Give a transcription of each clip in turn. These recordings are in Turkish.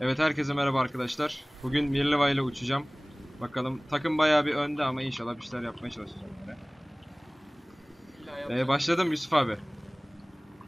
Evet herkese merhaba arkadaşlar. Bugün Mirliva ile uçacağım. Bakalım takım bayağı bir önde ama inşallah bir şeyler yapmaya çalışacağım yine. Ee, başladım Yusuf abi.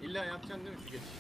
İlla yapacaksın değil mi şu geçişi?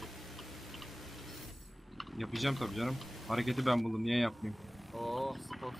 Yapacağım tabii canım. Hareketi ben buldum niye yapmayayım? Oo spot.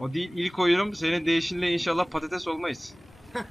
O değil ilk oyunum. Senin değişinle inşallah patates olmayız.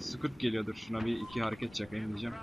Scoot geliyordur. Şuna bir iki hareket çakayım diyeceğim.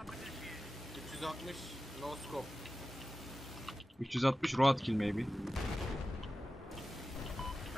360 no scope. 360 road kill maybe.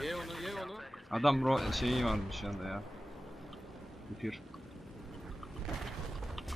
Ye onu ye onu. Adam ro şeyi varmış yanında ya. Yapıyor.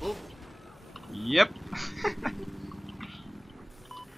Bu Yep.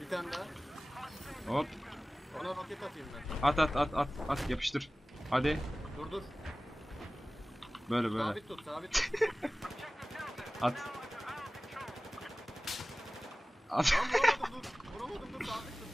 bir tane daha. Hop. Ona roket atayım ben. At at at at at yapıştır. Hadi. Dur dur. Böyle böyle. Sabit tut sabit tut. At. Lan vuramadım dur. Vuramadım dur sabit tut.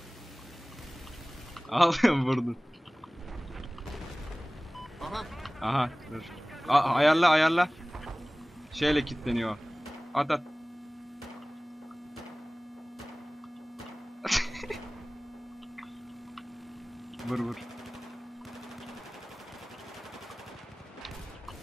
Al vurdun. Aha. Aha dur. A ayarla ayarla. Şeyle kilitleniyor. At at. vur vur.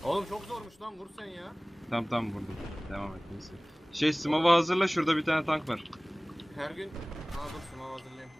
Oğlum çok zormuş lan vur sen ya. Tamam tamam vurdum. Devam et neyse. Şey smova hazırla şurada bir tane tank var. Her gün. Aa dur sınav hazırlayayım.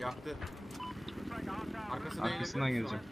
Yaktı. Arkası değil. Arkasından geleceğim.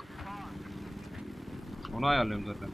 Onu ayarlıyorum zaten.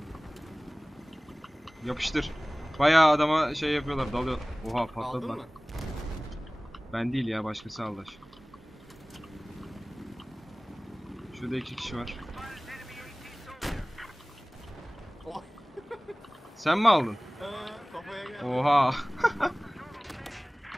Yapıştır. Bayağı adama şey yapıyorlar dalıyor. Oha patladı lan. Ben değil ya başkası aldı. Şurada iki kişi var. Sen mi aldın? Ee. Oha.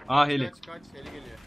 Aa heli. Kaç kaç heli geliyor.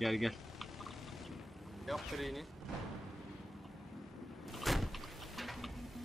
Gel gel. Yap treğini.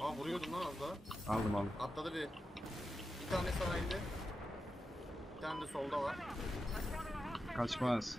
Aa vuruyordum lan az daha. Aldım aldım. Atladı bir. Bir tane sahilde. Bir tane de solda var. Kaçmaz.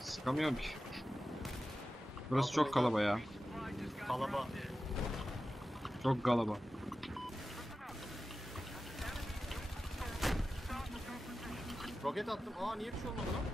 Sıkamıyorum ki. Burası çok kalaba ya. Kalaba. Çok galaba. Roket attım. Aa niye bir şey olmadı lan?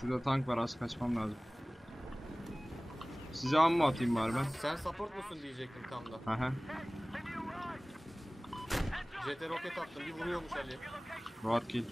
Şurada tank var az kaçmam lazım. Size amma atayım bari ben. Sen support musun diyecektim tam da. Aha. JT roket attım. Bir vuruyormuş Ali. Road kill.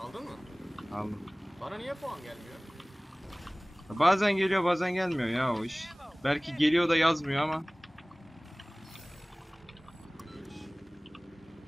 Aldın mı? Aldım. Bana niye puan gelmiyor? Bazen geliyor bazen gelmiyor ya o iş. Belki geliyor da yazmıyor ama.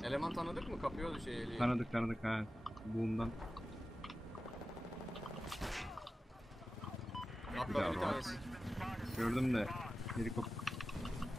Eleman tanıdık mı? Kapıyordu şey Eli'yi. Tanıdık tanıdık ha. Bundan. Atladı bir tanesi. Gördüm de. Helikopter.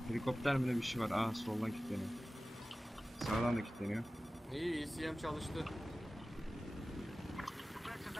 Helikopter mi de bir şey var. Aa soldan kilitleniyor. Sağdan da kilitleniyor. İyi ECM çalıştı.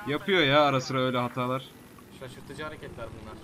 Yapıyor ya ara sıra öyle hatalar. Şaşırtıcı hareketler bunlar.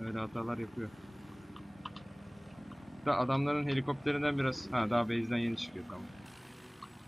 Öyle hatalar yapıyor. Da adamların helikopterinden biraz ha daha base'den yeni çıkıyor tamam.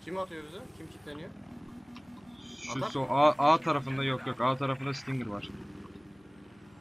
Kim atıyor bize? Kim kilitleniyor? Şu Atak so A, A tarafında yok yok A tarafında Stinger var.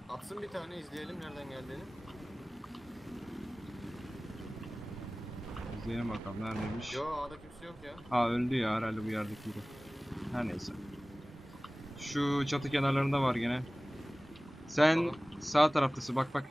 Atsın bir tane izleyelim nereden geldiğini. İzleyelim bakalım neredeymiş. Yo A'da kimse yok ya. Aa öldü ya herhalde bu yerdekiydi. Her neyse. Şu çatı kenarlarında var gene. Sen sağ taraftasın bak bak.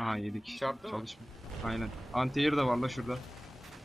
Aha yedik. Çarptı mı? Çalışma. Aynen. Anti-air de var la şurada.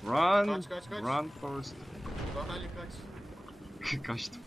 Run. Kaç, kaç, kaç. Run Forrest. Lan Ali kaç. Kaçtım.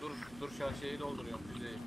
Dur dur şu an şeyi dolduruyorum füzeyi.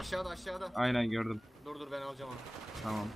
Aşağıda aşağıda. Aynen gördüm. Dur dur ben alacağım onu. Tamam.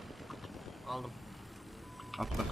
Aldım. Atla.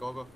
Go go.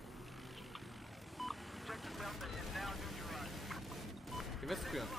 Kime sıkıyorsun?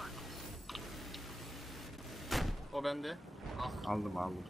O bende. Ah Aldım aldım.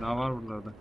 Daha var buralarda.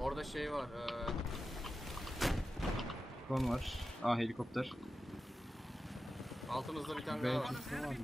orada şey var. Ee, Kon var. Aa helikopter. altımızda bir tane daha var. var mı?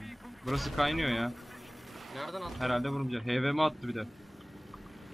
Burası kaynıyor ya. Nereden attın? Herhalde vurunca. HVM attı bir de.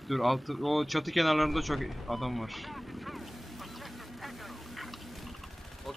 Dur altı o çatı kenarlarında çok adam var.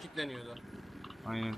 Kilitleniyordu. Aynen.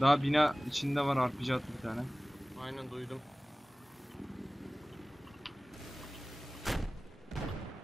Daha bina içinde var RPG attı bir tane. Aynen duydum.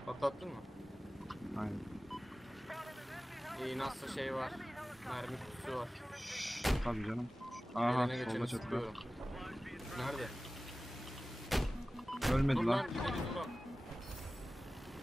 Patlattın mı? Aynen. İyi nasıl şey var. Mermi kutusu var. Tabii canım. Aha Eline solda geçeni çatıda. sıkıyorum. Nerede? Ölmedi Dur lan. lan gidelim dur.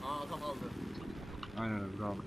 Aa adam aldı. Aynen öyle bravo.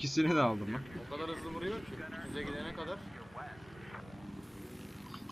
İkisini de aldım lan. O kadar hızlı vuruyor ki. Füze gidene kadar.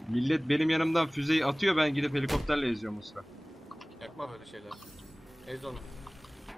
Millet benim yanımdan füzeyi atıyor ben gidip helikopterle eziyorum o sıra. Yapma böyle şeyler. Ez onu.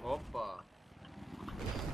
Hoppa.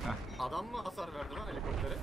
Heh. Adam mı hasar verdi lan helikoptere?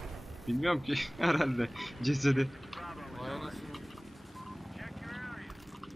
Bilmiyorum ki herhalde cesedi. Vay anasını.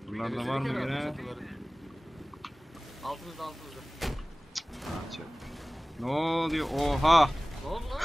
Buralarda var mı çatıları. Altınızda altınızda. Ne oluyor? Oha! Ne oldu lan?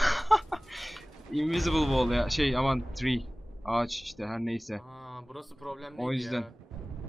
Invisible wall ya. Şey aman tree. Ağaç işte her neyse. Aa burası problem O değil yüzden. ya.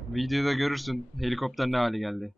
Videoda görürsün helikopter ne hale geldi.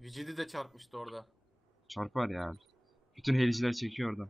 Vücudu de çarpmıştı orada. Çarpar ya. Bütün heliciler çekiyor oradan.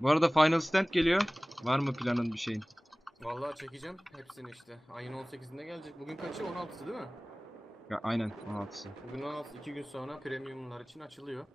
Bu arada Final Stand geliyor. Var mı planın bir şeyin? Vallahi çekeceğim hepsini işte. Ayın 18'inde gelecek. Bugün kaçı? 16'sı değil mi? Ya, aynen 16'sı. Bugün 16 2 gün sonra premiumlar için açılıyor.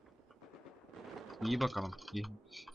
İyi bakalım. İyi.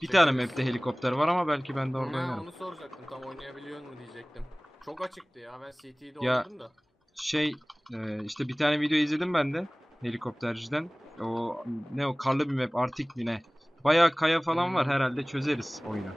Bir tane map'te helikopter var ama belki ben de orada Ha, oynarım. onu soracaktım. Tam oynayabiliyor mu diyecektim. Çok açıktı ya. Ben CT'de Ya- oynadım da. Şey e, işte bir tane video izledim ben de helikopterciden. O ne o karlı bir map Arctic mi ne? Bayağı kaya falan var Hmm. herhalde çözeriz oyunu.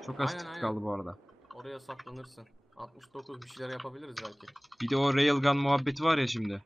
Çok az Aynen, tık aynen. kaldı bu arada. Oraya saklanırsın. 69 bir şeyler yapabiliriz belki. Bir de o railgun muhabbeti var ya şimdi.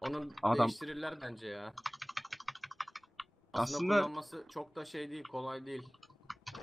Onu Adam- değiştirirler bence ya. Aslında, Aslında- kullanması çok da şey değil, kolay değil.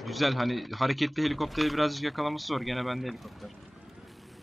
Güzel hani hareketli helikopteri birazcık yakalaması zor. Gene bende helikopter.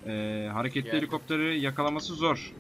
Ee, hareketli Geldim. helikopteri yakalaması zor.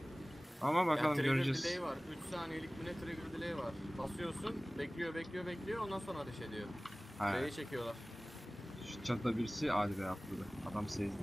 Ama bakalım yani trigger göreceğiz. delay var. 3 saniyelik mi ne trigger delay var. Basıyorsun, bekliyor, bekliyor, bekliyor. Ondan sonra ateş ediyor. Ha, D'yi çekiyorlar. şu çatıda birisi hadi be atladı. Adam sezdi.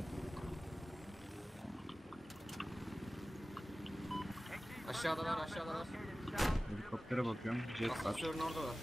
Aşağıdalar, aşağıdalar. Helikoptere bakıyorum. Jet var. Asansörün oradalar.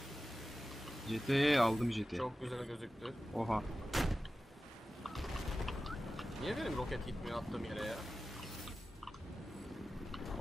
Jet'i aldım jet'i. Çok güzel gözüktü. Oha. Niye benim roket gitmiyor attığım yere ya?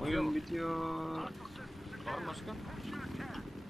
Oyun bitiyor. Var mı başka?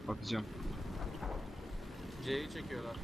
Bakacağım. C'yi çekiyorlar.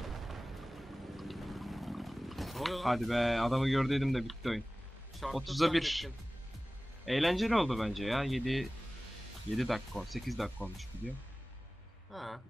Ne oluyor lan? Hadi be adamı gördüydüm de bitti oyun. Çarptı 30'a bir. zannettim. Eğlenceli oldu bence ya. 7 7 dakika, 8 dakika olmuş video. Ha.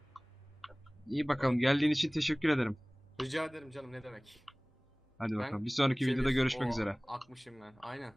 İyi bakalım. Geldiğin için teşekkür ederim. Rica ederim canım ne demek. Hadi Ben bakalım. Bir sonraki Çevir. videoda görüşmek Oo, üzere. Akmışım ben. Aynen.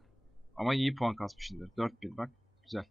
Ama iyi puan kasmışsındır. 4000 bak. Güzel.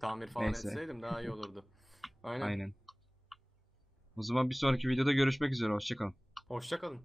Tamir falan Neyse. etseydim daha iyi olurdu. Aynen. Aynen. O zaman bir sonraki videoda görüşmek üzere. Hoşçakalın. Hoşça kalın.